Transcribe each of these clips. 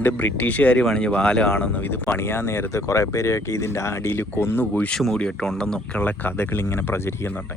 പണ്ട് ബ്രിട്ടീഷുകാർ പണിഞ്ഞ പാലമാണെന്നും ഇത് പണിയാൻ നേരത്ത് കുറേ പേരെയൊക്കെ ഇതിന്റെ അടിയിൽ കൊന്നു കുഴിച്ചു മൂടിയിട്ടുണ്ടെന്നൊക്കെയുള്ള കഥകൾ ഇങ്ങനെ പ്രചരിക്കുന്നുണ്ട്.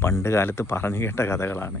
പണ്ട് കാലത്ത് പറഞ്ഞു കേട്ട കഥകളാണ്.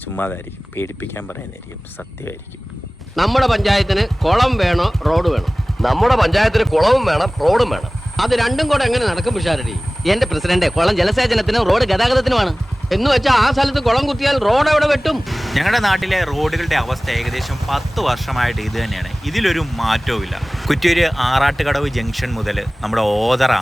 ചുമ്മാതായിരിക്കും. പേടിപ്പിക്കാൻ പറയുന്നതായിരിക്കും. സത്യമായിരിക്കും. നമ്മുടെ പഞ്ചായത്തിന് കുളം വേണോ റോഡ് വേണോ? നമ്മുടെ പഞ്ചായത്തിന് കുളവും വേണം റോഡും വേണം. അത് രണ്ടും കൂടെ എങ്ങനെ നടക്കും പിഷാരടി എന്റെ പ്രസിഡന്റ് കുളം ജലസേചനത്തിനും റോഡ് ഗതാഗതത്തിനുമാണ്. എന്ന് വെച്ചാൽ ആ സ്ഥലത്ത് കുളം കുത്തിയാൽ റോഡ് എവിടെ വെട്ടും? ഞങ്ങളുടെ നാട്ടിലെ റോഡുകളുടെ അവസ്ഥ ഏകദേശം പത്ത് വർഷമായിട്ട് ഇത് തന്നെയാണ്. ഇതിലൊരു മാറ്റവും ഇല്ല കുറ്റൂര് ആറാട്ടുകടവ് ജംഗ്ഷൻ മുതൽ നമ്മുടെ ഓതറ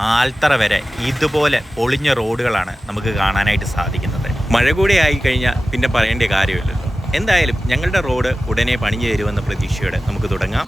ആൽത്തറ വരെ ഇതുപോലെ ഒളിഞ്ഞ റോഡുകളാണ് നമുക്ക് കാണാനായിട്ട് സാധിക്കുന്നത്. മഴ കൂടി ആയി കഴിഞ്ഞാൽ പിന്നെ പറയേണ്ട കാര്യമില്ലല്ലോ. എന്തായാലും ഞങ്ങളുടെ റോഡ് ഉടനെ പണിഞ്ഞു തരുമെന്ന പ്രതീക്ഷയോടെ നമുക്ക് തുടങ്ങാം.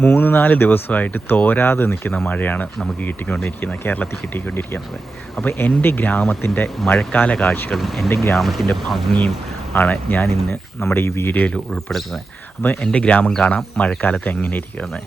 മൂന്ന് നാല് ദിവസമായിട്ട് തോരാതെ നിൽക്കുന്ന മഴയാണ് നമുക്ക് കിട്ടിക്കൊണ്ടിരിക്കുന്നത് കേരളത്തിൽ കിട്ടിക്കൊണ്ടിരിക്കുന്നത്. അപ്പോൾ എന്റെ ഗ്രാമത്തിന്റെ മഴക്കാല കാഴ്ചകളും എന്റെ ഗ്രാമത്തിന്റെ ഭംഗിയും ആണ് ഞാൻ ഇന്ന് നമ്മുടെ ഈ വീഡിയോയിൽ ഉൾപ്പെടുത്തുന്നത്. അപ്പോൾ എന്റെ ഗ്രാമം കാണാം മഴക്കാലത്ത് എങ്ങനെ ഇരിക്കുന്നത്.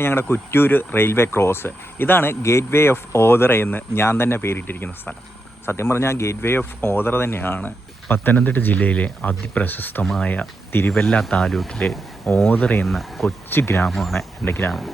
ഞങ്ങളുടെ കുറ്റൂർ റെയിൽവേ ക്രോസ്. ഇതാണ് ഗേറ്റ് വേ ഓഫ് ഓതറ എന്ന് ഞാൻ തന്നെ പേരിട്ടിരിക്കുന്ന സ്ഥലം. സത്യം പറഞ്ഞാൽ ഗേറ്റ് വേ ഓഫ് ഓതറ തന്നെയാണ്. പത്തനംതിട്ട ജില്ലയിലെ അതിപ്രശസ്തമായ തിരുവല്ല താലൂക്കിലെ ഓതറ എന്ന കൊച്ചു ഗ്രാമമാണ് എന്റെ ഗ്രാമം.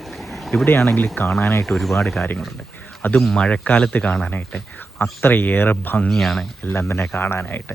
ഇവിടെയാണെങ്കിൽ കാണാനായിട്ട് ഒരുപാട് കാര്യങ്ങളുണ്ട്. അതും മഴക്കാലത്ത് കാണാനായിട്ട് അത്രയേറെ ഭംഗിയാണ് എല്ലാം തന്നെ കാണാനായിട്ട്.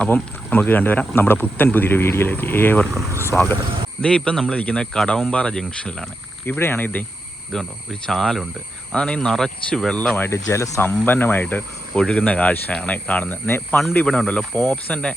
അപ്പം നമുക്ക് കണ്ടുവരാം. നമ്മുടെ പുത്തൻ പുതിയൊരു വീഡിയോയിലേക്ക് ഏവർക്കും സ്വാഗതം. ഇതേ ഇപ്പം നമ്മൾ ഇരിക്കുന്ന കടവമ്പാറ ജംഗ്ഷനിലാണ്. ഇവിടെയാണ് ഇതേ ഇത് ഒരു ചാലുണ്ട്. അതാണ് ഈ നിറച്ച് വെള്ളമായിട്ട് ജലസമ്പന്നമായിട്ട് ഒഴുകുന്ന കാഴ്ചയാണ് കാണുന്നത്. പണ്ട് ഇവിടെ ഉണ്ടല്ലോ പോപ്സന്റെ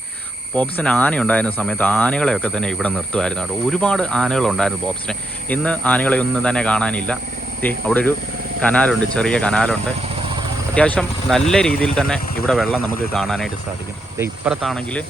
പോപ്സിന് ആന ഉണ്ടായിരുന്ന സമയത്ത് ആനകളെയൊക്കെ തന്നെ ഇവിടെ നിർത്തുമായിരുന്നു കേട്ടോ. ഒരുപാട് ആനകളുണ്ടായിരുന്നു പോപ്സിന് ഇന്ന് ആനകളെ ഒന്നും തന്നെ കാണാനില്ല. ദേ അവിടെ ഒരു കനാലുണ്ട് ചെറിയ കനാലുണ്ട്. അത്യാവശ്യം നല്ല രീതിയിൽ തന്നെ ഇവിടെ വെള്ളം നമുക്ക് കാണാനായിട്ട് സാധിക്കും. ഇപ്പുറത്താണെങ്കിൽ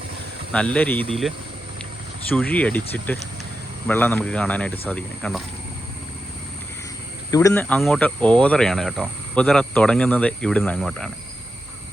നല്ല രീതിയിൽ ചുഴി അടിച്ചിട്ട് വെള്ളം നമുക്ക് കാണാനായിട്ട് സാധിക്കും. കണ്ടോ? ഇവിടുന്ന് അങ്ങോട്ട് ഓതറയാണ് കേട്ടോ. ഓതറ തുടങ്ങുന്നത് ഇവിടുന്ന് അങ്ങോട്ടാണ്.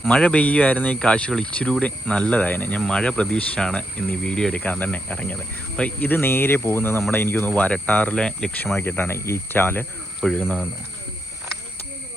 മഴ പെയ്യുമായിരുന്ന ഈ കാഴ്ചകൾ ഇച്ചിരി കൂടി നല്ലതായേനെ. ഞാൻ മഴ പ്രതീക്ഷിച്ചാണ് ഇന്ന് ഈ വീഡിയോ എടുക്കാൻ തന്നെ ഇറങ്ങിയത്. അപ്പോൾ ഇത് നേരെ പോകുന്നത് നമ്മുടെ എനിക്കൊന്ന് വരട്ടാറിലെ ലക്ഷ്യമാക്കിയിട്ടാണ് ഈ ചാൽ ഒഴുകുന്നതെന്ന്.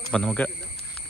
അപ്പം നമുക്ക്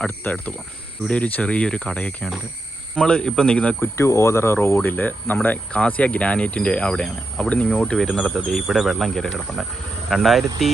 അടുത്തടുത്ത് പോകാം ഇവിടെ ഒരു ചെറിയൊരു കടയൊക്കെ ഉണ്ട് നമ്മൾ ഇപ്പോൾ നിൽക്കുന്ന കുറ്റു ഓതറ റോഡിൽ നമ്മുടെ കാസിയ ഗ്രാനൈറ്റിന്റെ അവിടെയാണ്. അവിടെ നിന്ന് ഇങ്ങോട്ട് വരുന്നിടത്ത് ദേ ഇവിടെ വെള്ളം കയറി കിടപ്പുണ്ട്. രണ്ടായിരത്തി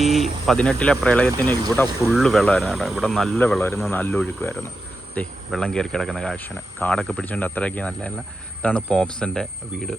പതിനെട്ടിലെ പ്രളയത്തിന് ഇവിടെ ഫുള്ള് വെള്ളമായിരുന്നു കേട്ടോ. ഇവിടെ നല്ല വെള്ളമായിരുന്നു നല്ല ഒഴുക്കുമായിരുന്നു. ദേ വെള്ളം കയറി കിടക്കുന്ന കാഴ്ചയാണ്. കാടൊക്കെ പിടിച്ചുകൊണ്ട് അത്രയ്ക്ക് നല്ലതല്ല. ഇതാണ് പോപ്സിന്റെ വീട്.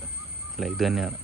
അല്ല ഇത് തന്നെയാണ്.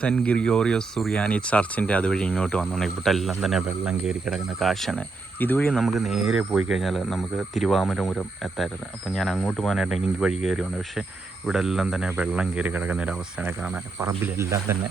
സെന്റ് ഗ്രിഗോറിയോസ് സുറിയാനി ചർച്ചിന്റെ അതുവഴി ഇങ്ങോട്ട് വന്നോണം ഇവിടെ എല്ലാം തന്നെ വെള്ളം കയറി കിടക്കുന്ന കാഴ്ചയാണ്. ഇതുവഴി നമുക്ക് നേരെ പോയി കഴിഞ്ഞാൽ നമുക്ക് തിരുവാമരപുരം എത്തായിരുന്നു. അപ്പം ഞാൻ അങ്ങോട്ട് പോകാനായിട്ട് എനിക്ക് വഴി കയറിയാണ് പക്ഷേ ഇവിടെ എല്ലാം തന്നെ വെള്ളം കയറി കിടക്കുന്ന ഒരു അവസ്ഥയാണ് കാണാൻ. പറമ്പിലെല്ലാം തന്നെ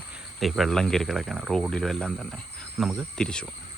വെള്ളം കയറി കിടക്കുകയാണ് റോഡിലും എല്ലാം തന്നെ. നമുക്ക് തിരിച്ചു പോകാം.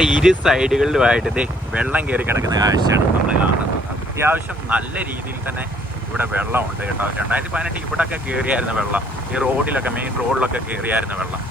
ഇവിടെ ഇരു സൈഡുകളിലുമായിട്ട് ഇതേ വെള്ളം കയറി കിടക്കുന്ന കാഴ്ചയാണ് നമ്മൾ കാണുന്നത്. അത്യാവശ്യം നല്ല രീതിയിൽ തന്നെ ഇവിടെ വെള്ളമുണ്ട് കേട്ടോ. രണ്ടായിരത്തി പതിനെട്ട് ഇവിടെയൊക്കെ കയറിയായിരുന്നു വെള്ളം. ഈ റോഡിലൊക്കെ മെയിൻ റോഡിലൊക്കെ കയറിയായിരുന്നു വെള്ളം.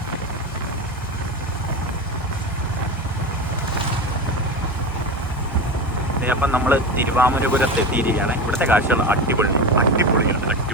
അപ്പം നമ്മൾ തിരുവാമൂരപുരത്ത് എത്തിയിരിക്കുകയാണ്. ഇവിടുത്തെ കാഴ്ചകൾ അടിപൊളി അടിപൊളിയാണ്. അടിപൊളി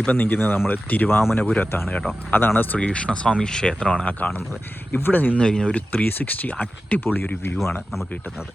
ഇപ്പം നിൽക്കുന്നത് നമ്മൾ തിരുവാമനപുരത്താണ് കേട്ടോ. അതാണ് ശ്രീകൃഷ്ണസ്വാമി ക്ഷേത്രമാണ് ആ കാണുന്നത്. ഇവിടെ നിന്ന് കഴിഞ്ഞാൽ ഒരു ത്രീ സിക്സ്റ്റി അടിപൊളി ഒരു വ്യൂ ആണ് നമുക്ക് കിട്ടുന്നത്.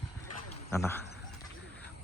കണ്ടാ?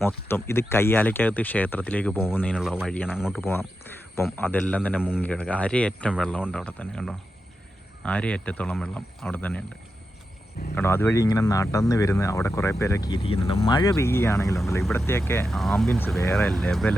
മൊത്തം ഇത് കയ്യാലയ്ക്കകത്ത് ക്ഷേത്രത്തിലേക്ക് പോകുന്നതിനുള്ള വഴിയാണ്. അങ്ങോട്ട് പോകാം അപ്പം അതെല്ലാം തന്നെ മുങ്ങി കിടക്കുക അരയറ്റം വെള്ളമുണ്ട് അവിടെ തന്നെ കണ്ടോ? അരയറ്റത്തോളം വെള്ളം അവിടെ തന്നെയുണ്ട്. കേട്ടോ അതുവഴി ഇങ്ങനെ നടന്ന് വരുന്ന അവിടെ കുറേ പേരൊക്കെ ഇരിക്കുന്നുണ്ട്. മഴ പെയ്യുകയാണെങ്കിലുണ്ടല്ലോ ഇവിടത്തെയൊക്കെ ആംബിയൻസ് വേറെ ലെവൽ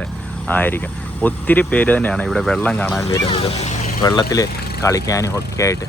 ആയിരിക്കും. ഒത്തിരി പേര് തന്നെയാണ് ഇവിടെ വെള്ളം കാണാൻ വരുന്നത് വെള്ളത്തിൽ കളിക്കാനും ഒക്കെ ആയിട്ട്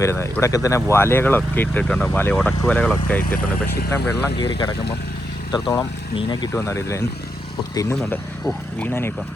വരുന്നത്. ഇവിടെയൊക്കെ തന്നെ വലകളൊക്കെ ഇട്ടിട്ടുണ്ട് വല ഉടക്ക് വലകളൊക്കെ ഇട്ടിട്ടുണ്ട്. പക്ഷേ ഇത്രയും വെള്ളം കയറി കിടക്കുമ്പം ഇത്രത്തോളം മീനെ കിട്ടുമെന്ന് അറിയത്തില്ല. ഓ തെന്നുന്നുണ്ട്. ഓ വീണാനെ ഇപ്പം.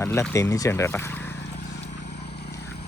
നല്ല തെന്നിച്ചുണ്ട് കേട്ടോ.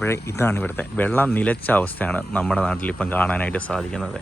അപ്പോഴേ ഇതാണ് ഇവിടുത്തെ വെള്ളം നിലച്ച അവസ്ഥയാണ് നമ്മുടെ നാട്ടിൽ ഇപ്പം കാണാനായിട്ട് സാധിക്കുന്നത്.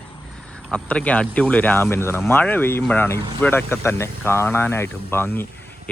അത്രയ്ക്ക് അടിപൊളി ഒരു ആംബിയൻസാണ് മഴ പെയ്യുമ്പോഴാണ് ഇവിടെയൊക്കെ തന്നെ കാണാനായിട്ട് ഭംഗി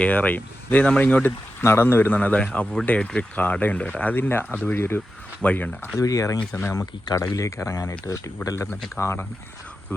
ഏറെയും. ഇതേ നമ്മൾ ഇങ്ങോട്ട് നടന്നു വരുന്നുണ്ട് അതെ അവിടെ ആയിട്ടൊരു കടയുണ്ട് കേട്ടോ. അതിന്റെ അതുവഴി ഒരു വഴിയുണ്ട്. അതുവഴി ഇറങ്ങി ചെന്നാൽ നമുക്ക് ഈ കടവിലേക്ക് ഇറങ്ങാനായിട്ട് പറ്റും. ഇവിടെ എല്ലാം തന്നെ കാണാൻ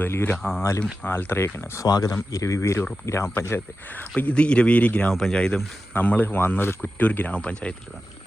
വലിയൊരു ആലും ആൽത്തറയൊക്കെയാണ്. സ്വാഗതം ഇരവിവേരൂർ ഗ്രാമപഞ്ചായത്ത്. അപ്പോൾ ഇത് ഇരവേരി ഗ്രാമപഞ്ചായത്തും നമ്മൾ വന്നത് കുറ്റൂർ ഗ്രാമപഞ്ചായത്തിലാണ്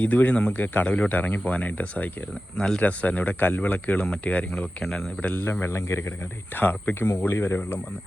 ഇതുവഴി നമുക്ക് കടവിലോട്ട് ഇറങ്ങി പോകാനായിട്ട് സാധിക്കുമായിരുന്നു നല്ല രസമായിരുന്നു. ഇവിടെ കൽവിളക്കുകളും മറ്റു കാര്യങ്ങളും ഒക്കെ ഉണ്ടായിരുന്നു. ഇവിടെ എല്ലാം വെള്ളം കയറി കിടക്കുന്നത് ടാർപ്പയ്ക്ക് മുകളിൽ വരെ വെള്ളം വന്ന്.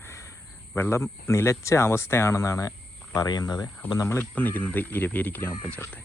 വെള്ളം നിലച്ച അവസ്ഥയാണെന്നാണ് പറയുന്നത്. അപ്പം നമ്മളിപ്പം നിൽക്കുന്നത് ഇരുപേരി ഗ്രാമപഞ്ചായത്ത്.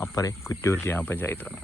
അപ്പറേ കുറ്റൂർ ഗ്രാമപഞ്ചായത്താണ്.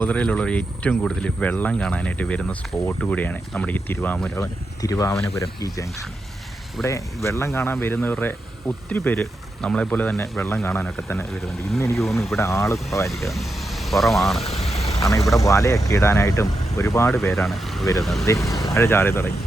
കുതിരയിലുള്ളവർ ഏറ്റവും കൂടുതൽ വെള്ളം കാണാനായിട്ട് വരുന്ന സ്പോട്ട് കൂടിയാണ് നമ്മുടെ ഈ തിരുവാമൂര തിരുവാമനപുരം ഈ ജംഗ്ഷൻ. ഇവിടെ വെള്ളം കാണാൻ വരുന്നവരുടെ ഒത്തിരി പേര് നമ്മളെപ്പോലെ തന്നെ വെള്ളം കാണാനൊക്കെ തന്നെ വരുന്നുണ്ട്. ഇന്ന് എനിക്ക് തോന്നുന്നു ഇവിടെ ആൾ കുറവായിരിക്കും. കുറവാണ്. കാരണം ഇവിടെ വലയൊക്കെ ഇടാനായിട്ടും ഒരുപാട് പേരാണ് വരുന്നത്. മഴ ചാറി തുടങ്ങി.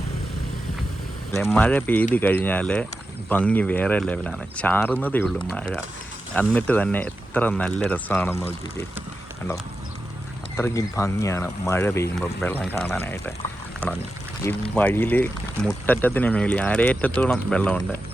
അല്ലെ മഴ പെയ്ത് കഴിഞ്ഞാൽ ഭംഗി വേറെ ലെവലാണ്. ചാറുന്നതേ ഉള്ളൂ മഴ. എന്നിട്ട് തന്നെ എത്ര നല്ല രസമാണെന്ന് നോക്കിക്കേ. കണ്ടോ? അത്രയ്ക്കും ഭംഗിയാണ് മഴ പെയ്യുമ്പം വെള്ളം കാണാനായിട്ട്. കണ്ടോ? ഈ വഴിയിൽ മുട്ടറ്റത്തിന് മേളിൽ അരേറ്റത്തോളം വെള്ളമുണ്ട്.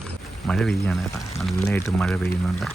മഴ പെയ്യാണ് കേട്ടോ. നല്ലതായിട്ട് മഴ പെയ്യുന്നുണ്ട്.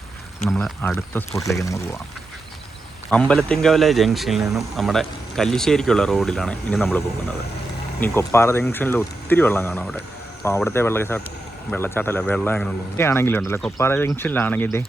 നമ്മൾ അടുത്ത സ്പോട്ടിലേക്ക് നമുക്ക് പോവാം. അമ്പലത്തിങ്കവല ജംഗ്ഷനിൽ നിന്നും നമ്മുടെ കല്ലിശ്ശേരിക്കുള്ള റോഡിലാണ് ഇനി നമ്മൾ പോകുന്നത്. ഇനി കൊപ്പാറ ജംഗ്ഷനിൽ ഒത്തിരി വെള്ളം കാണാം അവിടെ. അപ്പോൾ അവിടുത്തെ വെള്ളച്ചാട്ട വെള്ളച്ചാട്ടമല്ല വെള്ളം അങ്ങനെ ഇവിടെ ആണെങ്കിലും ഉണ്ടല്ലോ. കൊപ്പാറ ജംഗ്ഷനിലാണെങ്കിൽ ദേ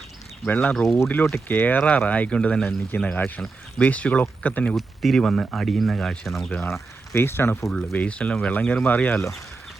വെള്ളം റോഡിലോട്ട് കയറാറായിക്കൊണ്ട് തന്നെ നിൽക്കുന്ന കാഴ്ചയാണ് വേസ്റ്റുകളൊക്കെ തന്നെ ഒത്തിരി വന്ന് അടിയുന്ന കാഴ്ച നമുക്ക് കാണാം. വേസ്റ്റാണ് ഫുള്ള് വേസ്റ്റെല്ലാം വെള്ളം കയറുമ്പോൾ അറിയാമല്ലോ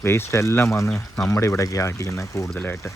വേസ്റ്റ് എല്ലാം വന്ന് നമ്മുടെ ഇവിടേക്ക് ആക്കിക്കുന്നത് കൂടുതലായിട്ട്.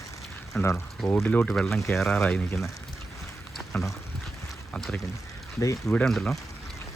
കണ്ടോ? റോഡിലോട്ട് വെള്ളം കയറാറായി നിൽക്കുന്നത് കണ്ടോ? അത്രയ്ക്ക്. ദേ ഇവിടെ ഉണ്ടല്ലോ.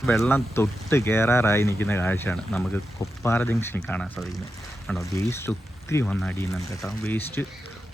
വെള്ളം തൊട്ട് കയറാറായി നിൽക്കുന്ന കാഴ്ചയാണ്. നമുക്ക് കൊപ്പാറ ജംഗ്ഷനിൽ കാണാൻ സാധിക്കുന്നത് കണ്ടോ? വേസ്റ്റ് ഒത്തിരി വന്ന് അടിയുന്നുണ്ട് കേട്ടോ. വേസ്റ്റ്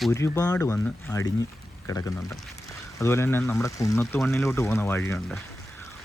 ഒരുപാട് വന്ന് അടിഞ്ഞ് കിടക്കുന്നുണ്ട്. അതുപോലെ തന്നെ നമ്മുടെ കുന്നത്ത് മണ്ണിലോട്ട് പോകുന്ന വഴിയുണ്ട്.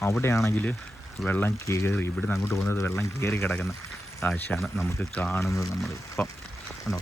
അവിടെയാണെങ്കിൽ വെള്ളം കയറി ഇവിടുന്ന് അങ്ങോട്ട് പോകുന്നത് വെള്ളം കയറി കിടക്കുന്ന. കാഴ്ചയാണ് നമുക്ക് കാണുന്നത് നമ്മൾ ഇപ്പം. കണ്ടോ?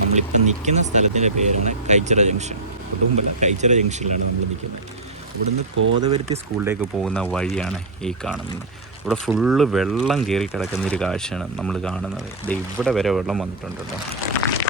നമ്മളിപ്പോൾ നിൽക്കുന്ന സ്ഥലത്തിന്റെ പേരാണ് കൈച്ചിറ ജംഗ്ഷൻ. കുടുംബല കൈച്ചിറ ജംഗ്ഷനിലാണ് നമ്മൾ നിൽക്കുന്നത്. ഇവിടുന്ന് കോതവരുത്തി സ്കൂളിലേക്ക് പോകുന്ന വഴിയാണ് ഈ കാണുന്നത്. ഇവിടെ ഫുള്ള് വെള്ളം കയറി കിടക്കുന്ന ഒരു കാഴ്ചയാണ് നമ്മൾ കാണുന്നത്. ഇത് ഇവിടെ വരെ വെള്ളം വന്നിട്ടുണ്ട്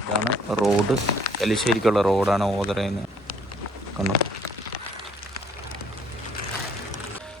ഇതാണ് റോഡ്. എലിശ്ശേരിക്കുള്ള റോഡാണ് ഓതറയെന്ന് കണ്ടോ?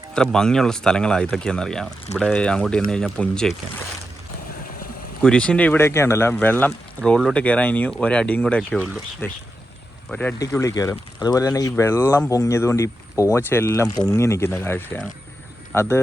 ഇത്ര ഭംഗിയുള്ള സ്ഥലങ്ങളാണ് ഇതൊക്കെയെന്നറിയാം ഇവിടെ അങ്ങോട്ട് ചെന്ന് കഴിഞ്ഞാൽ പുഞ്ചയൊക്കെ ഉണ്ട് കുരിശിന്റെ ഇവിടെയൊക്കെ ഉണ്ടല്ലോ വെള്ളം റോഡിലോട്ട് കയറാൻ ഇനി ഒരടിയും ഒക്കെ ഉള്ളൂ. ദേ ഒരടിക്കുള്ളിൽ കയറും അതുപോലെ തന്നെ ഈ വെള്ളം പൊങ്ങിയതുകൊണ്ട് ഈ പോച്ചയെല്ലാം പൊങ്ങി നിൽക്കുന്ന കാഴ്ചയാണ്. അത്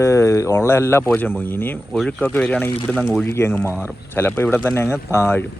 ഉള്ള എല്ലാ പോച്ചയും പൊങ്ങി. ഇനി ഒഴുക്കൊക്കെ വരികയാണെങ്കിൽ ഇവിടുന്ന് അങ്ങ് ഒഴുകി അങ്ങ് മാറും. ചിലപ്പോൾ ഇവിടെ തന്നെ അങ്ങ് താഴും.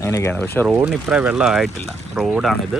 അങ്ങനെയൊക്കെയാണ്. പക്ഷേ റോഡിന് ഇപ്പറേ വെള്ളം ആയിട്ടില്ല. റോഡാണിത്.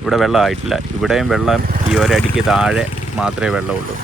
ഇവിടെ വെള്ളം ആയിട്ടില്ല. ഇവിടെയും വെള്ളം ഈ ഒരടിക്ക് താഴെ മാത്രമേ വെള്ളമുള്ളൂ.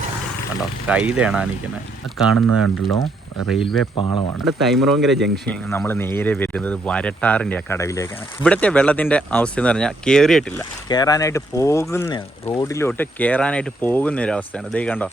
കണ്ടോ? കൈതയാണ് നിൽക്കുന്നത്. കാണുന്നത് കണ്ടല്ലോ. റെയിൽവേ പാളമാണ്. ഇവിടെ തൈമറോങ്കര ജംഗ്ഷൻ നമ്മൾ നേരെ വരുന്നത് വരട്ടാറിന്റെ ആ കടവിലേക്കാണ്. ഇവിടുത്തെ വെള്ളത്തിന്റെ അവസ്ഥ എന്ന് പറഞ്ഞാൽ കയറിയിട്ടില്ല കയറാനായിട്ട് പോകുന്ന റോഡിലോട്ട് കയറാനായിട്ട് പോകുന്ന ഒരു അവസ്ഥയാണ്. ഇതേ കണ്ടോ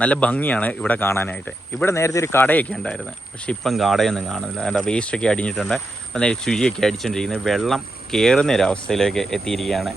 നല്ല ഭംഗിയാണ് ഇവിടെ കാണാനായിട്ട്. ഇവിടെ നേരത്തെ ഒരു കടയൊക്കെ ഉണ്ടായിരുന്നു. പക്ഷെ ഇപ്പം കടയൊന്നും കാണുന്നില്ല. അതിന്റെ വേസ്റ്റൊക്കെ അടിഞ്ഞിട്ടുണ്ട്. അന്നേരം ചുഴിയൊക്കെ അടിച്ചുകൊണ്ടിരിക്കുന്നത് വെള്ളം കയറുന്ന ഒരു അവസ്ഥയിലേക്ക് എത്തിയിരിക്കുകയാണ്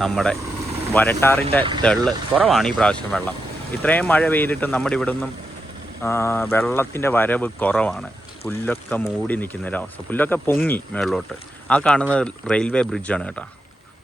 നമ്മുടെ വരട്ടാറിന്റെ തെള്ള്. കുറവാണ് ഈ പ്രാവശ്യം വെള്ളം. ഇത്രയും മഴ പെയ്തിട്ട് നമ്മുടെ ഇവിടെ ഒന്നും വെള്ളത്തിന്റെ വരവ് കുറവാണ്. പുല്ലൊക്കെ മൂടി നിൽക്കുന്ന ഒരവസ്ഥ പുല്ലൊക്കെ പൊങ്ങി മേളിലോട്ട്. ആ കാണുന്നത് റെയിൽവേ ബ്രിഡ്ജാണ് കേട്ടോ.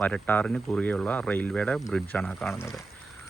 വരട്ടാറിന് കുറുകെയുള്ള റെയിൽവേയുടെ ബ്രിഡ്ജാണ് ആ കാണുന്നത്.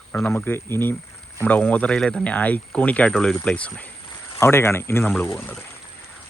അപ്പോൾ നമുക്ക് ഇനിയും നമ്മുടെ ഓതറയിലെ തന്നെ ഐക്കോണിക് ആയിട്ടുള്ള ഒരു പ്ലേസ് ഉണ്ട്. അവിടേക്കാണ് ഇനി നമ്മൾ പോകുന്നത്.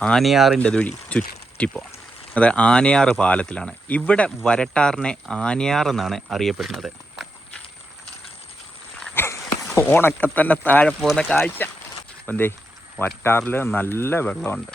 ആനയാറിന്റെ വഴി ചുറ്റിപ്പോ അത് ആനയാറ് പാലത്തിലാണ്. ഇവിടെ വരട്ടാറിനെ ആനയാർ എന്നാണ് അറിയപ്പെടുന്നത്. ഫോണൊക്കെ തന്നെ താഴെ പോകുന്ന കാഴ്ച. എന്തേ വറ്റാറിൽ നല്ല വെള്ളമുണ്ട്.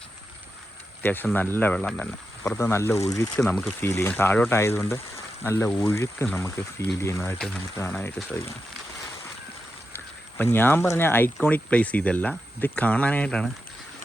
അത്യാവശ്യം നല്ല വെള്ളം തന്നെ. അപ്പുറത്ത് നല്ല ഒഴുക്ക് നമുക്ക് ഫീൽ ചെയ്യും. താഴോട്ടായതുകൊണ്ട് നല്ല ഒഴുക്ക് നമുക്ക് ഫീൽ ചെയ്യുന്നതായിട്ട് നമുക്ക് കാണാനായിട്ട് സാധിക്കും. അപ്പം ഞാൻ പറഞ്ഞ ഐക്കോണിക് പ്ലേസ് ഇതല്ല. ഇത് കാണാനായിട്ടാണ്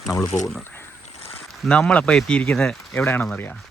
നമ്മൾ പോകുന്നത്. നമ്മളപ്പോൾ എത്തിയിരിക്കുന്നത് എവിടെയാണെന്നറിയാം?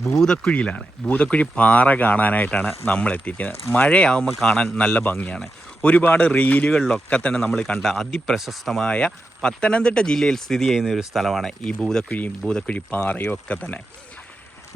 ഭൂതക്കുഴിയിലാണ്. ഭൂതക്കുഴി പാറ കാണാനായിട്ടാണ് നമ്മൾ എത്തിയിരിക്കുന്നത് മഴയാവുമ്പോൾ കാണാൻ നല്ല ഭംഗിയാണ്. ഒരുപാട് റീലുകളിലൊക്കെ തന്നെ നമ്മൾ കണ്ട അതിപ്രശസ്തമായ പത്തനംതിട്ട ജില്ലയിൽ സ്ഥിതി ചെയ്യുന്ന ഒരു സ്ഥലമാണ് ഈ ഭൂതക്കുഴിയും ഭൂതക്കുഴി പാറയും ഒക്കെ തന്നെ.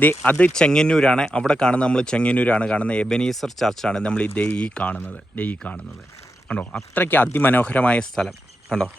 ദേ അത് ചെങ്ങന്നൂരാണ്. അവിടെ കാണുന്ന നമ്മൾ ചെങ്ങന്നൂരാണ് കാണുന്നത്. എബനീസർ ചർച്ചാണ് നമ്മൾ ദേ ഈ കാണുന്നത്. ദേ ഈ കാണുന്നത്. കണ്ടോ? അത്രയ്ക്ക് അതിമനോഹരമായ സ്ഥലം. കണ്ടോ?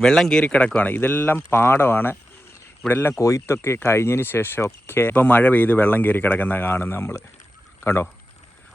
വെള്ളം കയറി കിടക്കുകയാണ് ഇതെല്ലാം പാടമാണ്. ഇവിടെ എല്ലാം കൊയ്ത്തൊക്കെ കഴിഞ്ഞതിന് ശേഷമൊക്കെ ഇപ്പം മഴ പെയ്ത് വെള്ളം കയറി കിടക്കുന്ന കാണുന്നത് നമ്മൾ. കണ്ടോ?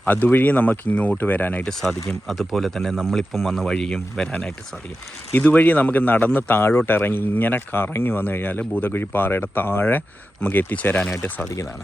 അതുവഴി നമുക്ക് ഇങ്ങോട്ട് വരാനായിട്ട് സാധിക്കും. അതുപോലെ തന്നെ നമ്മളിപ്പം വന്ന വഴിയും വരാനായിട്ട് സാധിക്കും. ഇതുവഴി നമുക്ക് നടന്ന് താഴോട്ട് ഇറങ്ങി ഇങ്ങനെ കറങ്ങി വന്നു കഴിഞ്ഞാൽ ഭൂതകുഴി പാറയുടെ താഴെ നമുക്ക് എത്തിച്ചേരാനായിട്ട് സാധിക്കുന്നതാണ്.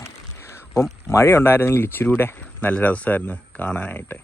അപ്പം മഴയുണ്ടായിരുന്നെങ്കിൽ ഇച്ചിരൂടെ നല്ല രസമായിരുന്നു കാണാനായിട്ട്.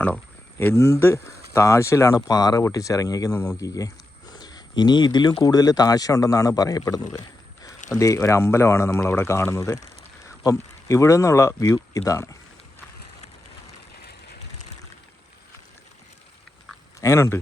ആണോ? എന്ത് താഴ്ചയിലാണ് പാറ പൊട്ടിച്ചിറങ്ങിയേക്കുന്നത് നോക്കിക്കേ. ഇനി ഇതിലും കൂടുതൽ താഴ്ച ഉണ്ടെന്നാണ് പറയപ്പെടുന്നത്. അതേ ഒരു അമ്പലമാണ് നമ്മളവിടെ കാണുന്നത്. അപ്പം ഇവിടെ നിന്നുള്ള വ്യൂ ഇതാണ്. എങ്ങനെയുണ്ട്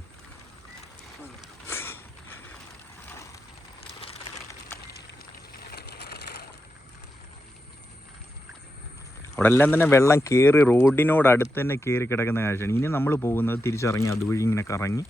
അവിടെ എല്ലാം തന്നെ വെള്ളം കയറി റോഡിനോട് അടുത്ത് തന്നെ കയറി കിടക്കുന്ന കാഴ്ചയാണ്. ഇനി നമ്മൾ പോകുന്നത് തിരിച്ചിറങ്ങി അതുവഴി ഇങ്ങനെ കറങ്ങി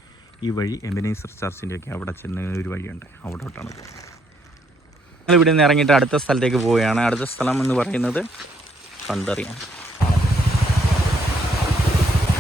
ഈ വഴി എബനേസർ ചർച്ചിന്റെയൊക്കെ അവിടെ ചെന്ന ഒരു വഴിയുണ്ട്. അവിടോട്ടാണ് പോകുന്നത്. ഞങ്ങൾ ഇവിടെ നിന്ന് ഇറങ്ങിയിട്ട് അടുത്ത സ്ഥലത്തേക്ക് പോവുകയാണ്. അടുത്ത സ്ഥലം എന്ന് പറയുന്നത് കണ്ടറിയാം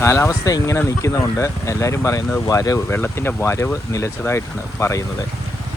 കാലാവസ്ഥ ഇങ്ങനെ നിൽക്കുന്നതുകൊണ്ട് എല്ലാവരും പറയുന്നത് വരവ് വെള്ളത്തിന്റെ വരവ് നിലച്ചതായിട്ടാണ് പറയുന്നത്.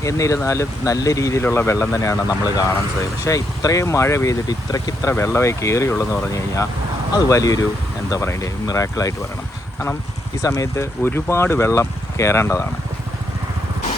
എന്നിരുന്നാലും നല്ല രീതിയിലുള്ള വെള്ളം തന്നെയാണ് നമ്മൾ കാണാൻ സാധിക്കുന്നത്. പക്ഷേ ഇത്രയും മഴ പെയ്തിട്ട് ഇത്രയ്ക്ക് ഇത്ര വെള്ളമേ കയറിയുള്ളൂ എന്ന് പറഞ്ഞു കഴിഞ്ഞാൽ അത് വലിയൊരു എന്താ പറയണ്ടേ മിറാക്കിളായിട്ട് പറയണം കാരണം ഈ സമയത്ത് ഒരുപാട് വെള്ളം കയറേണ്ടതാണ്.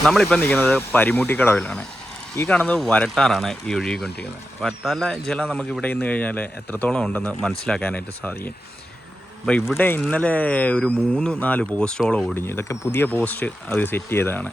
നമ്മളിപ്പോൾ നിൽക്കുന്നത് പരിമൂട്ടിക്കടവിലാണ്. ഈ കാണുന്നത് വരട്ടാറാണ് ഈ ഒഴുകിക്കൊണ്ടിരിക്കുന്നത്. വരട്ടാറിലെ ജലം നമുക്ക് ഇവിടെ ഇന്ന് കഴിഞ്ഞാൽ എത്രത്തോളം ഉണ്ടെന്ന് മനസ്സിലാക്കാനായിട്ട് സാധിക്കും. അപ്പോൾ ഇവിടെ ഇന്നലെ ഒരു മൂന്ന് നാല് പോസ്റ്റോളം ഓടിഞ്ഞു ഇതൊക്കെ പുതിയ പോസ്റ്റ് അത് സെറ്റ് ചെയ്തതാണ്.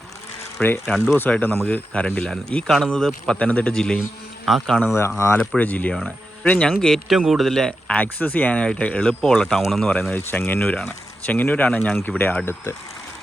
അപ്പോഴേ രണ്ട് ദിവസമായിട്ട് നമുക്ക് കറണ്ടില്ലായിരുന്നു ഈ കാണുന്നത് പത്തനംതിട്ട ജില്ലയും ആ കാണുന്നത് ആലപ്പുഴ ജില്ലയുമാണ്. പക്ഷേ ഞങ്ങൾക്ക് ഏറ്റവും കൂടുതൽ ആക്സസ് ചെയ്യാനായിട്ട് എളുപ്പമുള്ള ടൗൺ എന്ന് പറയുന്നത് ചെങ്ങന്നൂരാണ്. ചെങ്ങന്നൂരാണ് ഞങ്ങൾക്ക് ഇവിടെ അടുത്ത്.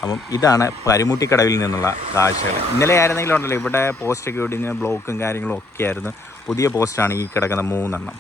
അപ്പം ഇതാണ് പരുമുട്ടിക്കടവിൽ നിന്നുള്ള കാഴ്ചകൾ. ഇന്നലെ ആയിരുന്നെങ്കിലും ഉണ്ടല്ലോ ഇവിടെ പോസ്റ്റൊക്കെ ഒടിഞ്ഞ് ബ്ലോക്കും കാര്യങ്ങളും ഒക്കെ ആയിരുന്നു. പുതിയ പോസ്റ്റാണ് ഈ കിടക്കുന്ന മൂന്നെണ്ണം.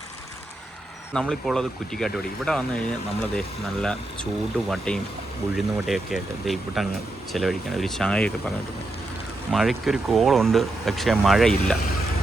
നമ്മളിപ്പോൾ ഉള്ളത് കുറ്റിക്കാട്ടുപടി ഇവിടെ വന്നു കഴിഞ്ഞാൽ നമ്മളത് നല്ല ചൂട് വട്ടയും ഉഴുന്ന വട്ടയൊക്കെ ആയിട്ട് ദേ ഇവിടെ അങ്ങ് ചിലവഴിക്കണം. ഒരു ചായയൊക്കെ പറഞ്ഞിട്ടുണ്ട്. മഴയ്ക്കൊരു കോളുണ്ട് പക്ഷേ മഴയില്ല.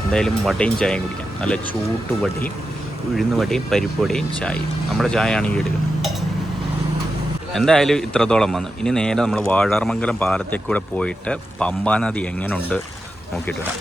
എന്തായാലും വട്ടയും ചായയും കുടിക്കാം. നല്ല ചൂട്ട് വടയും ഉഴുന്ന് വടയും പരിപ്പ് വടയും ചായയും. നമ്മുടെ ചായ ആണെങ്കിൽ എടുക്കുന്നത്. എന്തായാലും ഇത്രത്തോളം വന്നു. ഇനി നേരെ നമ്മൾ വാഴാർമംഗലം പാലത്തേക്കൂടെ പോയിട്ട് പമ്പാനദി എങ്ങനെയുണ്ട് നോക്കിയിട്ട് വരാം.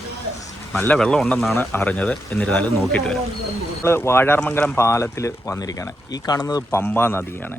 നല്ല വെള്ളം ഉണ്ടെന്നാണ് അറിഞ്ഞത്. എന്നിരുന്നാലും നോക്കിയിട്ട് വരാം. നമ്മൾ വാഴാർമംഗലം പാലത്തിൽ വന്നിരിക്കുകയാണ് ഈ കാണുന്നത് പമ്പ നദിയാണ്.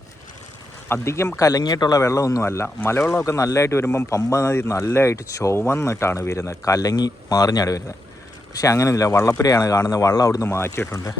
അധികം കലങ്ങിയിട്ടുള്ള വെള്ളമൊന്നുമല്ല. മലവെള്ളമൊക്കെ നല്ലതായിട്ട് വരുമ്പം പമ്പ നദി നല്ലതായിട്ട് ചുവന്നിട്ടാണ് വരുന്നത്. കലങ്ങി മാറിഞ്ഞാണ് വരുന്നത്. പക്ഷേ അങ്ങനെയൊന്നുമില്ല. വള്ളപ്പുരയാണ് കാണുന്നത്. വള്ളം അവിടുന്ന് മാറ്റിയിട്ടുണ്ട്.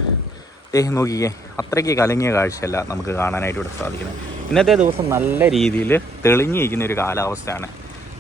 ഏഹ് നോക്കിക്കേ. അത്രയ്ക്ക് കലങ്ങിയ കാഴ്ചയല്ല നമുക്ക് കാണാനായിട്ട് ഇവിടെ സാധിക്കുന്നത്. ഇന്നത്തെ ദിവസം നല്ല രീതിയിൽ തെളിഞ്ഞിരിക്കുന്ന ഒരു കാലാവസ്ഥയാണ്.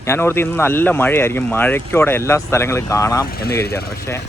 ഞാൻ ഓർത്ത് ഇന്ന് നല്ല മഴയായിരിക്കും. മഴയ്ക്കോടെ എല്ലാ സ്ഥലങ്ങളും കാണാം എന്ന് കരുതിയാണ്. പക്ഷേ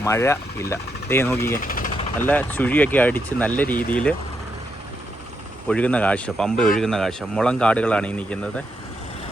മഴ ഇല്ല. ദേ നോക്കിക്കേ. നല്ല ചുഴിയൊക്കെ അടിച്ച് നല്ല രീതിയിൽ ഒഴുകുന്ന കാഴ്ച പമ്പ ഒഴുകുന്ന കാഴ്ച. മുളം കാടുകളാണ് ഈ നിൽക്കുന്നത്.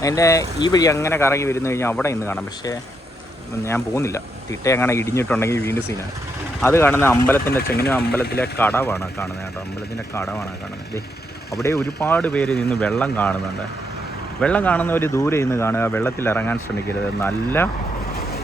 അതിന്റെ ഈ വഴി അങ്ങനെ കറങ്ങി വരുന്നു കഴിഞ്ഞാൽ അവിടെ ഇന്ന് കാണാം. പക്ഷേ ഞാൻ പോകുന്നില്ല. തിട്ട അങ്ങനെ ഇടിഞ്ഞിട്ടുണ്ടെങ്കിൽ വീണ്ടും സീനാണ്. അത് കാണുന്ന അമ്പലത്തിന്റെ ചെങ്ങന്നൂർ അമ്പലത്തിലെ കടവാണ് കാണുന്നത് കേട്ടോ. അമ്പലത്തിന്റെ കടവാണ് കാണുന്നത്. അവിടെ ഒരുപാട് പേര് നിന്ന് വെള്ളം കാണുന്നുണ്ട്. വെള്ളം കാണുന്നവർ ദൂരെ ഇന്ന് കാണുക വെള്ളത്തിൽ ഇറങ്ങാൻ ശ്രമിക്കരുത്. നല്ല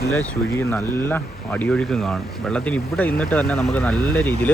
നല്ല ചുഴി നല്ല അടിയൊഴുക്കും കാണും. വെള്ളത്തിന് ഇവിടെ ഇന്നിട്ട് തന്നെ നമുക്ക് നല്ല രീതിയിൽ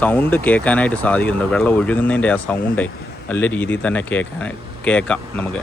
സൗണ്ട് കേൾക്കാനായിട്ട് സാധിക്കുന്നുണ്ട്. വെള്ളം ഒഴുകുന്നതിന്റെ ആ സൗണ്ടേ നല്ല രീതിയിൽ തന്നെ കേൾക്കാൻ കേൾക്കാം നമുക്ക്.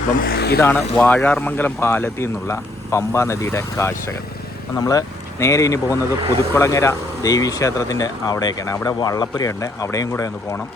അപ്പം ഇതാണ് വാഴാർമംഗലം പാലത്തിൽ നിന്നുള്ള പമ്പ നദിയുടെ കാഴ്ചകൾ. അപ്പം നമ്മൾ നേരെ ഇനി പോകുന്നത് പുതുക്കുളങ്ങര ദേവീക്ഷേത്രത്തിന്റെ അവിടേക്കാണ് അവിടെ വള്ളപ്പുരയുണ്ട്. അവിടെയും കൂടെ ഒന്ന് പോകണം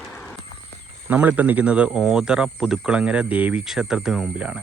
നമ്മളിപ്പോൾ നിൽക്കുന്നത് ഓതറ പുതുക്കുളങ്ങര ദേവീക്ഷേത്രത്തിന് മുമ്പിലാണ്.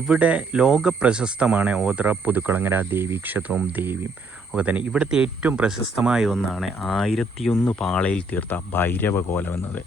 ഇവിടെ ലോക പ്രശസ്തമാണ് ഓതറ പുതുക്കുളങ്ങര ദേവീക്ഷേത്രവും ദേവിയും. ഒക്കെ തന്നെ ഇവിടുത്തെ ഏറ്റവും പ്രശസ്തമായ ഒന്നാണ് ആയിരത്തിയൊന്ന് പാളയിൽ തീർത്ത ഭൈരവകോലം എന്നത്.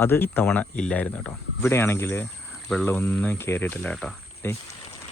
അത് ഈ തവണ ഇല്ലായിരുന്നു കേട്ടോ. ഇവിടെയാണെങ്കിൽ വെള്ളമൊന്നും കയറിയിട്ടില്ല കേട്ടോ. ഏ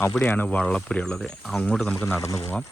അവിടെയാണ് വള്ളപ്പുര ഉള്ളത്. അങ്ങോട്ട് നമുക്ക് നടന്നു പോകാം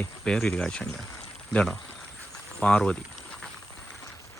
ഏ വേറൊരു കാഴ്ച ഉണ്ട് ഇതാണോ? പാർവതി.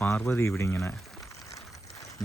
പാർവതി ഇവിടെ ഇങ്ങനെ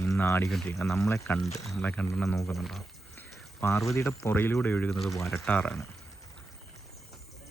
നിന്ന് ആടിക്കൊണ്ടിരിക്കുക നമ്മളെ കണ്ട് നമ്മളെ കണ്ടെന്നെ നോക്കുന്നുണ്ടോ? പാർവതിയുടെ പുറയിലൂടെ ഒഴുകുന്നത് വരട്ടാറാണ്.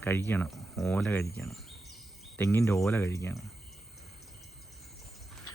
കഴിക്കണം ഓല കഴിക്കണം. തെങ്ങിന്റെ ഓല കഴിക്കണം.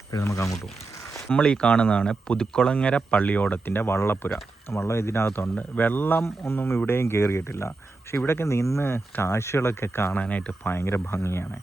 അപ്പോൾ നമുക്ക് അങ്ങോട്ട് പോകും നമ്മൾ ഈ കാണുന്നതാണ് പുതുക്കുളങ്ങര പള്ളിയോടത്തിന്റെ വള്ളപ്പുര. വള്ളം ഇതിനകത്തുണ്ട്. വെള്ളം ഒന്നും ഇവിടെയും കയറിയിട്ടില്ല പക്ഷെ ഇവിടെയൊക്കെ നിന്ന് കാഴ്ചകളൊക്കെ കാണാനായിട്ട് ഭയങ്കര ഭംഗിയാണ്.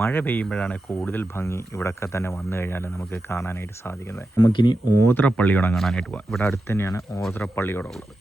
മഴ പെയ്യുമ്പോഴാണ് കൂടുതൽ ഭംഗി ഇവിടെയൊക്കെ തന്നെ വന്നു കഴിഞ്ഞാൽ നമുക്ക് കാണാനായിട്ട് സാധിക്കുന്നത്. നമുക്കിനി ഓതറപ്പള്ളിയോടം പള്ളിയോടം കാണാനായിട്ട് പോകാം ഇവിടെ അടുത്ത് തന്നെയാണ് ഓതറപ്പള്ളിയോടം പള്ളിയോടം ഉള്ളത്.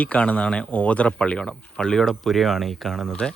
ഈ കാണുന്നതാണ് ഓതറ പള്ളിയോടം പള്ളിയോടം പുരയാണ് ഈ കാണുന്നത്.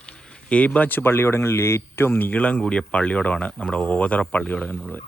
ഏബാച്ച് പള്ളിയോടങ്ങളിൽ ഏറ്റവും നീളം കൂടിയ പള്ളിയോടമാണ് നമ്മുടെ ഓതറ പള്ളിയോടം എന്നുള്ളത്.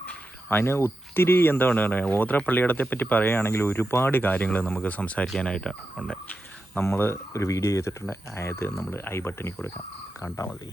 അതിന് ഒത്തിരി എന്താണ് പറയുക ഓതറ പള്ളിയോടത്തെ പറ്റി പറയുകയാണെങ്കിൽ ഒരുപാട് കാര്യങ്ങൾ നമുക്ക് സംസാരിക്കാനായിട്ട് ഉണ്ട്. നമ്മൾ ഒരു വീഡിയോ ചെയ്തിട്ടുണ്ട്. അതായത് നമ്മൾ ഐ ബട്ടണിൽ കൊടുക്കാം. കണ്ടാൽ മതി.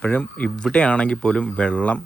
അപ്പോഴും ഇവിടെയാണെങ്കിൽ പോലും വെള്ളം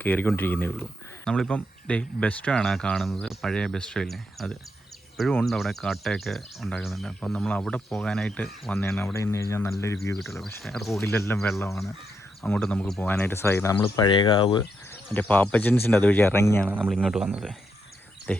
കയറിക്കൊണ്ടിരിക്കുന്നേ ഉള്ളൂ. നമ്മളിപ്പം ദേ ആണ് കാണുന്നത്. പഴയ ബെസ്റ്റ് ഇല്ലേ? അത് ഇപ്പോഴും ഉണ്ട് അവിടെ കാട്ടയൊക്കെ ഉണ്ടാക്കുന്നുണ്ട്. അപ്പം നമ്മൾ അവിടെ പോകാനായിട്ട് വന്നതാണ്. അവിടെ ഇന്ന് കഴിഞ്ഞാൽ നല്ലൊരു വ്യൂ കിട്ടില്ല പക്ഷേ റോഡിലെല്ലാം വെള്ളമാണ്. അങ്ങോട്ട് നമുക്ക് പോകാനായിട്ട് സാധിക്കുന്നത് നമ്മൾ പഴയകാവ് മറ്റേ പാപ്പജൻസിന്റെ അതുവഴി ഇറങ്ങിയാണ് നമ്മൾ ഇങ്ങോട്ട് വന്നത്. ദേ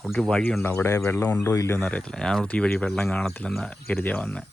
അവിടെ ഒരു വഴിയുണ്ട്. അവിടെ വെള്ളം ഉണ്ടോ ഇല്ലയോ എന്ന് അറിയത്തില്ല ഞാൻ ഈ വഴി വെള്ളം കാണത്തില്ലെന്ന് കരുതിയാണ് വന്നത്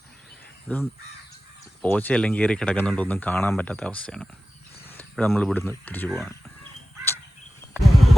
ഇത് പോച്ചയെല്ലാം കയറി കിടക്കുന്നുണ്ട് ഒന്നും കാണാൻ പറ്റാത്ത അവസ്ഥയാണ്. ഇവിടെ നമ്മൾ ഇവിടുന്ന് തിരിച്ചു പോവാണ്.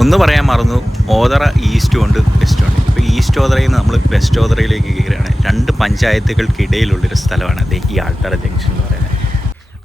ഒന്ന് പറയാൻ മറന്നു ഓതറ ഈസ്റ്റും ഉണ്ട് വെസ്റ്റും ഉണ്ട് ഇപ്പോൾ ഈസ്റ്റ് ഓതറയിൽ നിന്ന് നമ്മൾ വെസ്റ്റ് ഓതറയിലേക്ക് കയറുകയാണ്. രണ്ട് പഞ്ചായത്തുകൾക്കിടയിലുള്ളൊരു സ്ഥലമാണ് ദേ ഈ ആൾത്തറ ജംഗ്ഷൻ എന്ന് പറയുന്നത്.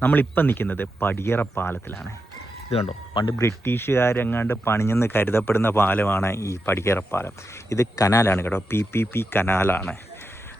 നമ്മളിപ്പം നിൽക്കുന്നത് പടിയറ പാലത്തിലാണ്. ഇത് കണ്ടോ? പണ്ട് ബ്രിട്ടീഷുകാരെങ്ങാണ്ട് പണിഞ്ഞെന്ന് കരുതപ്പെടുന്ന പാലമാണ് ഈ പടിയറ പാലം. ഇത് കനാലാണ് കേട്ടോ. പി പി പി കനാലാണ്.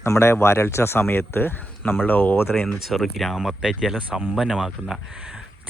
നമ്മുടെ വരൾച്ച സമയത്ത് നമ്മളുടെ ഓതറ എന്ന ചെറു ഗ്രാമത്തെ ജലസമ്പന്നമാക്കുന്ന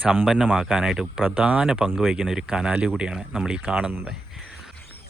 സമ്പന്നമാക്കാനായിട്ട് പ്രധാന പങ്ക് വഹിക്കുന്ന ഒരു കനാല് കൂടിയാണ് നമ്മൾ ഈ കാണുന്നത്.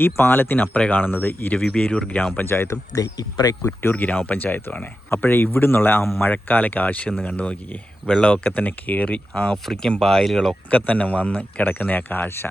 ഈ പാലത്തിനപ്പുറേ കാണുന്നത് ഇരുവിപേരൂർ ഗ്രാമപഞ്ചായത്തും ഇപ്പറേ കുറ്റൂർ ഗ്രാമപഞ്ചായത്തുമാണ്. അപ്പോഴേ ഇവിടെ നിന്നുള്ള ആ മഴക്കാല കാഴ്ച ഒന്ന് കണ്ടു നോക്കിക്കേ. വെള്ളമൊക്കെ തന്നെ കയറി ആഫ്രിക്കൻ പായലുകളൊക്കെ തന്നെ വന്ന് കിടക്കുന്ന ആ കാഴ്ച.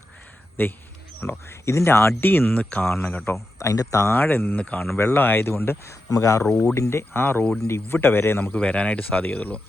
ഉണ്ടോ? ഇതിന്റെ അടി നിന്ന് കാണണം കേട്ടോ. അതിന്റെ താഴെ നിന്ന് കാണണം. വെള്ളം ആയതുകൊണ്ട് നമുക്ക് ആ റോഡിന്റെ ആ റോഡിന്റെ ഇവിടെ വരെ നമുക്ക് വരാനായിട്ട് സാധിക്കത്തുള്ളൂ.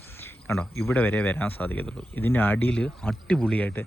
കണ്ടോ? ഇവിടെ വരെ വരാൻ സാധിക്കത്തുള്ളൂ. ഇതിന്റെ അടിയിൽ അടിപൊളിയായിട്ട്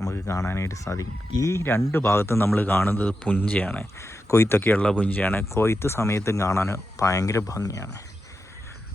നമുക്ക് കാണാനായിട്ട് സാധിക്കും. ഈ രണ്ട് ഭാഗത്തും നമ്മൾ കാണുന്നത് പുഞ്ചയാണ്. കൊയ്ത്തൊക്കെയുള്ള പുഞ്ചയാണ്. കൊയ്ത്ത് സമയത്തും കാണാൻ ഭയങ്കര ഭംഗിയാണ്.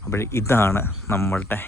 അപ്പോൾ ഇതാണ് നമ്മളുടെ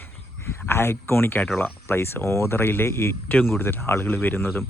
ഐക്കോണിക് ആയിട്ടുള്ള പ്ലേസ് ഓതറയിലെ ഏറ്റവും കൂടുതൽ ആളുകൾ വരുന്നതും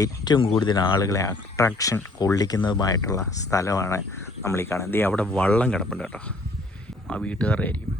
ഏറ്റവും കൂടുതൽ ആളുകളെ അട്രാക്ഷൻ കൊള്ളിക്കുന്നതുമായിട്ടുള്ള സ്ഥലമാണ് നമ്മൾ ഈ കാണുന്നത്. ഈ അവിടെ വള്ളം കിടപ്പുണ്ട് കേട്ടോ. ആ വീട്ടുകാരായിരിക്കും.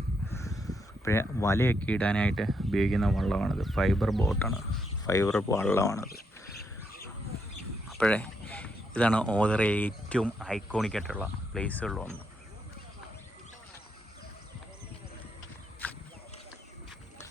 പിന്നെ വലയൊക്കെ ഇടാനായിട്ട് ഉപയോഗിക്കുന്ന വള്ളമാണത്. ഫൈബർ ബോട്ടാണ് ഫൈബർ വള്ളമാണത്. അപ്പോഴേ ഇതാണ് ഓതറ ഏറ്റവും ഐക്കോണിക് ആയിട്ടുള്ള പ്ലേസുകളിലൊന്ന്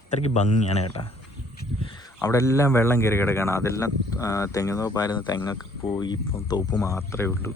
അത്രയ്ക്ക് ഭംഗിയാണ് കേട്ടോ. അവിടെ എല്ലാം വെള്ളം കയറി കിടക്കുകയാണ്. അതെല്ലാം തെങ്ങ് തോപ്പായിരുന്നു. തെങ്ങൊക്കെ പോയി ഇപ്പം തോപ്പ് മാത്രമേ ഉള്ളൂ.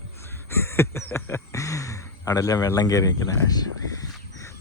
അവിടെ എല്ലാം വെള്ളം കയറി നിൽക്കുന്ന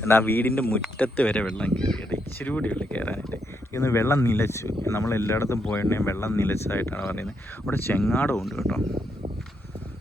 എന്നാൽ ആ വീടിന്റെ മുറ്റത്ത് വരെ വെള്ളം കയറിയത്. ഇച്ചിരി കൂടി ഉള്ളു കയറാനായിട്ട്. ഇന്ന് വെള്ളം നിലച്ചു. നമ്മൾ എല്ലായിടത്തും പോയിട്ടുണ്ടെങ്കിൽ വെള്ളം നിലച്ചതായിട്ടാണ് പറയുന്നത്. അവിടെ ചെങ്ങാടം ഉണ്ട് കേട്ടോ.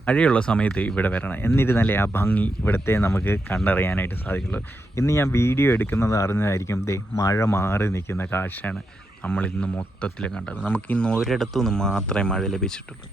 മഴയുള്ള സമയത്ത് ഇവിടെ വരണം. എന്നിരുന്നാലേ ആ ഭംഗി ഇവിടുത്തെ നമുക്ക് കണ്ടറിയാനായിട്ട് സാധിക്കുള്ളൂ. ഇന്ന് ഞാൻ വീഡിയോ എടുക്കുന്നത് അറിഞ്ഞതായിരിക്കും. ദേ മഴ മാറി നിൽക്കുന്ന കാഴ്ചയാണ്. നമ്മൾ ഇന്ന് മൊത്തത്തിൽ കണ്ടത്. നമുക്ക് ഇന്ന് ഒരിടത്തു നിന്ന് മാത്രമേ മഴ ലഭിച്ചിട്ടുള്ളൂ.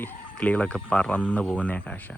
ഈ കിളികളൊക്കെ പറന്ന് പോകുന്ന ആകാശ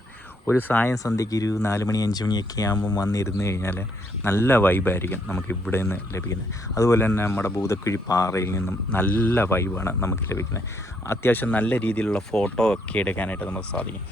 ഒരു സായം സന്ധ്യയ്ക്ക് ഒരു നാല് മണി അഞ്ച് മണിയൊക്കെ ആകുമ്പോൾ വന്നിരുന്ന് കഴിഞ്ഞാൽ നല്ല വൈബായിരിക്കും നമുക്ക് ഇവിടെ നിന്ന് ലഭിക്കുന്നത്. അതുപോലെ തന്നെ നമ്മുടെ ഭൂതക്കുഴി പാറയിൽ നിന്നും നല്ല വൈബാണ് നമുക്ക് ലഭിക്കുന്നത്. അത്യാവശ്യം നല്ല രീതിയിലുള്ള ഫോട്ടോ ഒക്കെ എടുക്കാനായിട്ട് നമുക്ക് സാധിക്കും.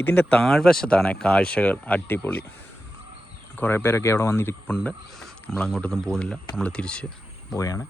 ഇതിന്റെ താഴ്വശത്താണ് കാഴ്ചകൾ അടിപൊളി. കുറേ പേരൊക്കെ അവിടെ വന്നിരിപ്പുണ്ട്. നമ്മൾ അങ്ങോട്ടൊന്നും പോകുന്നില്ല. നമ്മൾ തിരിച്ച് പോവുകയാണ്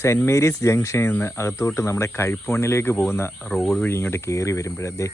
സെന്റ് മേരീസ് ജംഗ്ഷനിൽ നിന്ന് അകത്തോട്ട് നമ്മുടെ കഴിപ്പൂണിലേക്ക് പോകുന്ന റോഡ് വഴി ഇങ്ങോട്ട് കയറി വരുമ്പോഴത്തേ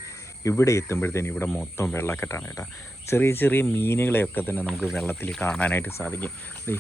ഇവിടെ എത്തുമ്പോഴത്തേന് ഇവിടെ മൊത്തം വെള്ളക്കെട്ടാണ് കേട്ടോ. ചെറിയ ചെറിയ മീനുകളെയൊക്കെ തന്നെ നമുക്ക് വെള്ളത്തിൽ കാണാനായിട്ട് സാധിക്കും. ദേ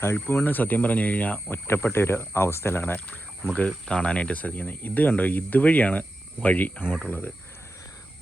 കഴിപ്പൂണ് സത്യം പറഞ്ഞു കഴിഞ്ഞാൽ ഒറ്റപ്പെട്ട ഒരു അവസ്ഥയിലാണ് നമുക്ക് കാണാനായിട്ട് സാധിക്കുന്നത്. ഇത് കണ്ടോ? ഇതുവഴിയാണ് വഴി അങ്ങോട്ടുള്ളത്.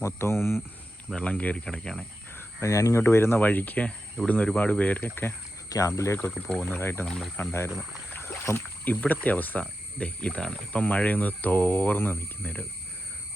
മൊത്തവും വെള്ളം കയറി കിടക്കുകയാണ്. ഞാനിങ്ങോട്ട് വരുന്ന വഴിക്ക് ഇവിടുന്ന് ഒരുപാട് പേരൊക്കെ ക്യാമ്പിലേക്കൊക്കെ പോകുന്നതായിട്ട് നമ്മൾ കണ്ടായിരുന്നു. അപ്പം ഇവിടുത്തെ അവസ്ഥ ദേ ഇതാണ്. ഇപ്പം മഴയൊന്ന് തോർന്ന് നിൽക്കുന്നൊരു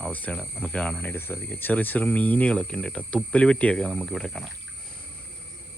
അവസ്ഥയാണ് നമുക്ക് കാണാനായിട്ട് സാധിക്കുക. ചെറിയ ചെറിയ മീനുകളൊക്കെ ഉണ്ട് കേട്ടോ. തുപ്പൽ വെട്ടിയൊക്കെ നമുക്കിവിടെ കാണാം.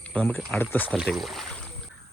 അപ്പോൾ നമുക്ക് അടുത്ത സ്ഥലത്തേക്ക് പോകാം.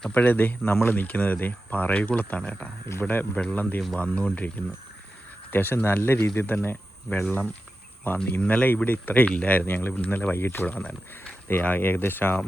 അപ്പോഴേ ദേ നമ്മൾ നിൽക്കുന്നത് ദേ പറയകുളത്താണ് കേട്ടോ. ഇവിടെ വെള്ളം ദേ വന്നുകൊണ്ടിരിക്കുന്നു. അത്യാവശ്യം നല്ല രീതിയിൽ തന്നെ വെള്ളം വന്ന്. ഇന്നലെ ഇവിടെ ഇത്ര ഇല്ലായിരുന്നു. ഞങ്ങൾ ഇന്നലെ വൈകിട്ട് ഇവിടെ വന്നായിരുന്നു. ഏകദേശം ആ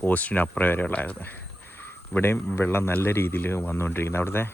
പോസ്റ്റിന് അപ്പുറം വരെ ഉള്ളായിരുന്നു ഇവിടെയും വെള്ളം നല്ല രീതിയിൽ വന്നുകൊണ്ടിരിക്കുന്നത് അവിടുത്തെ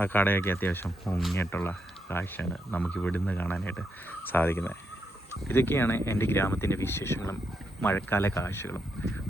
ആ കടയൊക്കെ അത്യാവശ്യം മുങ്ങിയിട്ടുള്ള കാഴ്ചയാണ് നമുക്ക് ഇവിടുന്ന് കാണാനായിട്ട് സാധിക്കുന്നത്. ഇതൊക്കെയാണ് എന്റെ ഗ്രാമത്തിന്റെ വിശേഷങ്ങളും മഴക്കാല കാഴ്ചകളും.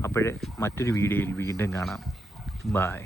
അപ്പോൾ മറ്റൊരു വീഡിയോയിൽ വീണ്ടും കാണാം. ബായ്